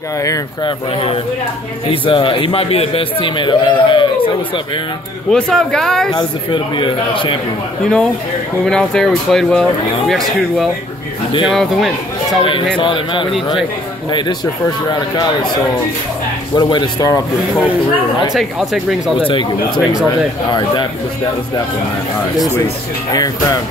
Guy Aaron Craft right here. He's uh he might be the best teammate I've ever had. Say what's up, Aaron. What's up, guys? How does it feel to be a, a champion? You know, we went out there, we played well, we executed well, did. came out with a win. That's all we can handle. all that That's all we need right? to take. Hey, this is your first year out of college, so what a way to start off your pro career, right? I'll take I'll take rings all We'll day. take it. We'll take rings it, all right? day. All right, dap, let's dap, let's that. All right, sweet. Aaron Craft,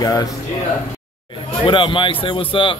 guys. What up, Mike? Say what's up.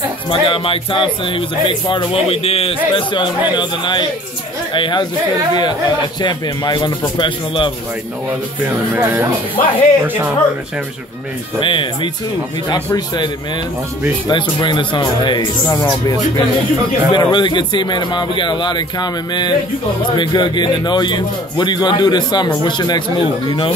It's my guy Mike Thompson. He was a big part of what we did, especially on the win the other night. Hey, how's it feel to be a, a champion, Mike, on the professional level? Like no other feeling, man. My head First time winning a championship for me. So. Man, me too. Me too. I appreciate it, man. Species. Thanks for bringing this on. Hey, it's not wrong with being spinning. You've been a really good teammate of mine. We got a lot in common, man. It's been good getting to know you. What are you going to do this summer? What's your next move, you know?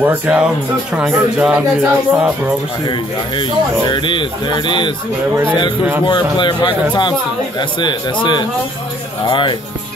Work out and try and get a job either at top or I hear overseas. you. I hear you. There it is. There it is. Whatever it Santa Cruz Warrior player Mychel Thompson. That's it. That's it. All right.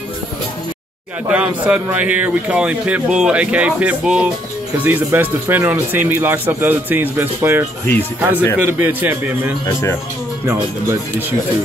Got Dom Sutton right here. We call him Pitbull, aka Pitbull, because he's the best defender on the team. He locks up the other team's best player. He's How does it feel to be a champion, man? That's him. No, but it's you too.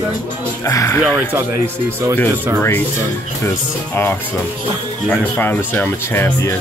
We already talked to AC, so it's Feels your turn. great. So, Feels awesome. I can finally say I'm a champion.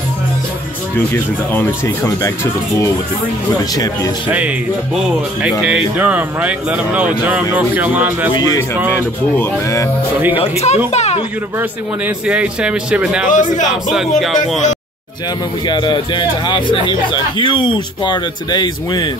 Duke isn't the only team coming back to the bull with the with the championship. hey, the Bull, aka Durham, right? Let them know Already Durham, man. North We- Carolina. That's we where in he's here, from. man. The bull, man. So he, he Duke, Duke University won the NCAA championship, and now Mr. Dom Sutton's got one. Gentlemen, we got uh, Darington Hobson. He was a huge part of today's win.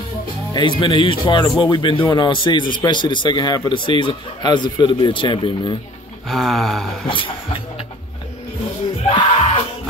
And he's been a huge part of what we've been doing all season, especially the second half of the season. How does it feel to be a champion, man? Ah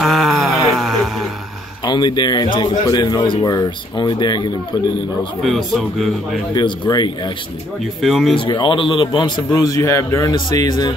ah. Only Darington can put it in those words. Only Darington can put it in those words. Feels so good, man. Feels great, actually. You feel me? It's great. All the little bumps and bruises you have during the season,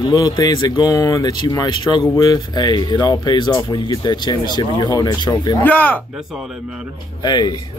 the little things that go on that you might struggle with, hey, it all pays off when you get that championship and you're holding that trophy. Yeah, that's all that matters. Hey,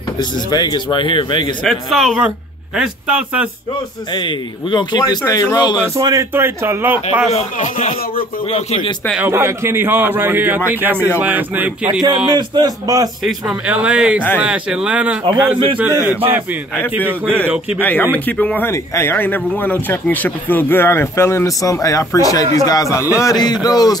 this is Vegas right here. Vegas. It's over. Entonces, Hey, we're gonna keep this thing rolling. 23 to Lopez. We're gonna keep this thing. Oh, we got Kenny Hall right here. I think that's his cameo real last quick. name, I Kenny can't Hall. miss this bus. He's from LA slash Atlanta. I won't How does it miss feel to this. champion? Hey, It keep it clean good. though. Keep it hey, clean. I'm gonna keep it 100. Hey, I ain't never won no championship. It feel good. I done fell into some. Hey, I appreciate these guys. I love these dudes.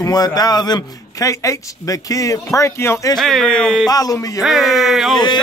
1,000. KH the Kid Pranky on Instagram. Hey. Follow me. Hey, heard? oh, Yeah.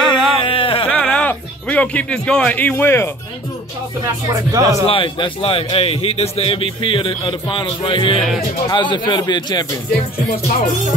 Gonna keep this going. E will. That's life. That's life. Hey, he this the MVP of the, of the finals right here. How does it feel to be a champion?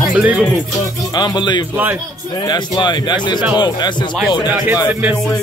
Unbelievable. Unbelievable. Life. That's life. That's his quote. That's his quote. That's life.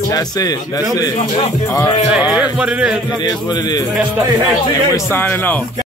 That's it. That's it. All right. All right. It is what it is. It is what it is. And we're signing off.